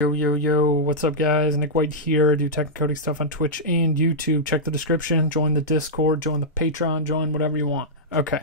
Yo, yo, yo, what's up, guys? Nick White here. I do tech and coding stuff on Twitch and YouTube. Check the description, join the Discord, join the Patreon, join whatever you want. Okay.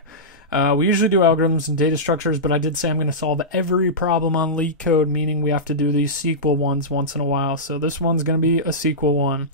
Uh, we usually do algorithms and data structures, but I did say I'm going to solve every problem on LeetCode, meaning we have to do these SQL ones once in a while. So this one's going to be a SQL one.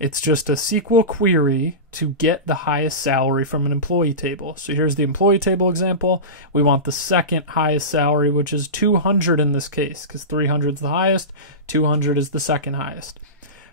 It's just a SQL query to get the highest salary from an employee table. So here's the employee table example. We want the second highest salary, which is 200 in this case, because 300 is the highest, 200 is the second highest.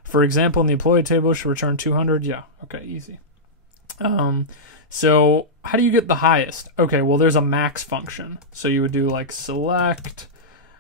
For example, in the employee table, should return 200. Yeah, okay, easy. Um, so how do you get the highest? Okay, well, there's a max function. So you would do like select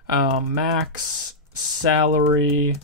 um, max salary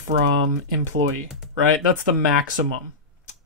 from employee, right? That's the maximum.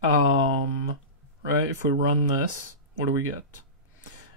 Um, right? If we run this, what do we get?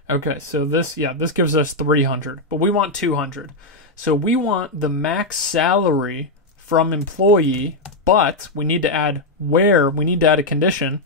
Okay, so this, yeah, this gives us 300, but we want 200. So we want the max salary from employee, but we need to add where, we need to add a condition.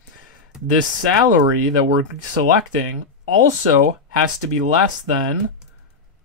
This salary that we're selecting also has to be less than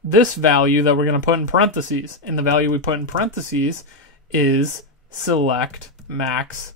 this value that we're going to put in parentheses. And the value we put in parentheses is select max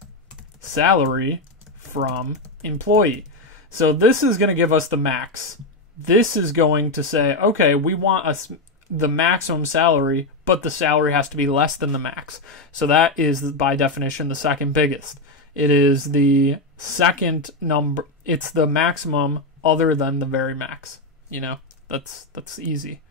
salary from employee. So this is going to give us the max. This is going to say, okay, we want us the maximum salary, but the salary has to be less than the max. So that is by definition the second biggest. It is the second number. It's the maximum other than the very max. You know, that's that's easy.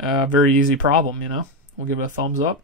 Uh, very easy problem. You know, we'll give it a thumbs up.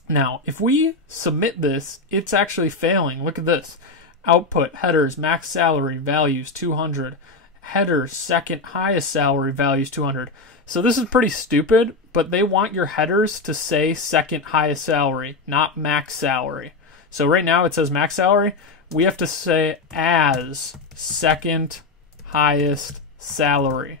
Now, if we submit this, it's actually failing. Look at this. Output, headers, max salary, values 200. Headers, second highest salary, values 200. So this is pretty stupid, but they want your headers to say second highest salary, not max salary. So right now it says max salary. We have to say as second highest salary.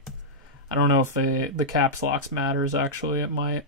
I don't know if the the caps locks matters actually. It might.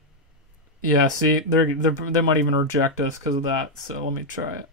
Yeah, see, they're, they're they might even reject us because of that. So let me try it.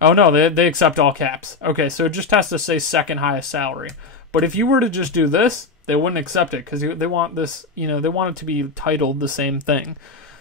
Oh no, they they accept all caps. Okay, so it just has to say second highest salary. But if you were to just do this, they wouldn't accept it because they want this. You know, they want it to be titled the same thing.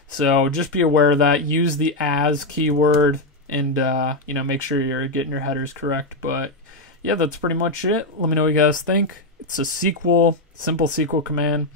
So just be aware of that. Use the as keyword and uh, you know make sure you're getting your headers correct. But yeah, that's pretty much it. Let me know what you guys think. It's a SQL, simple SQL command.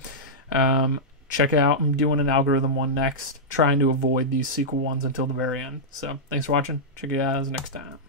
Um, check out. I'm doing an algorithm one next, trying to avoid these SQL ones until the very end. So thanks for watching. Check you guys next time.